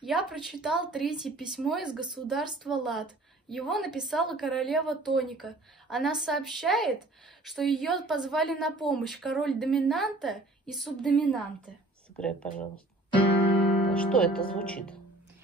Я прочитал третье письмо из государства Лад. Его написала королева Тоника. Она сообщает, что ее позвали на помощь король доминанта и субдоминанта. Сыграй, пожалуйста. Да, Что это звучит?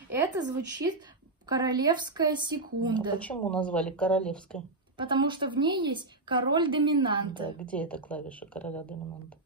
Это звучит королевская А секунда, почему назвали королевской? потому что в ней есть король Да, доминанта. где эта клавиша короля доминанта?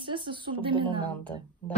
Принцесса субдоминанта. Да.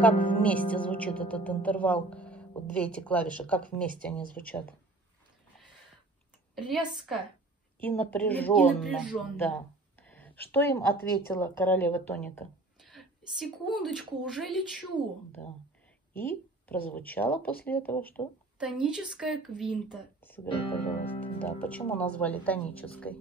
Как вместе звучит этот интервал? Вот две эти клавиши, как вместе они звучат? Резко. И напряженно. напряженно. Да. Что им ответила королева Тоника? Секундочку, уже лечу. Да. И прозвучало после этого что? Тоническая квинта. Сыграй, пожалуйста. Да. Почему назвали тонической?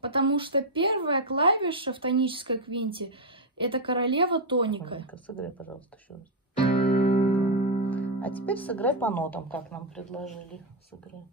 Потому что первая клавиша в тонической квинте это королева тоника. Маленько, сыграй, пожалуйста, еще раз. А теперь сыграй по нотам, как нам предложили. Сыграй.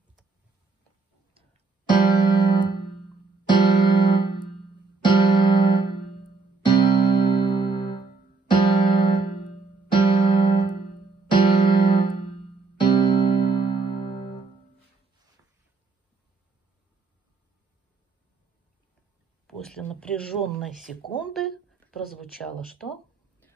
После напряженной секунды прозвучало что?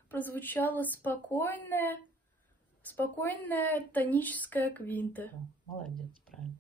Прозвучала спокойная, спокойная тоническая квинта. Молодец, правильно.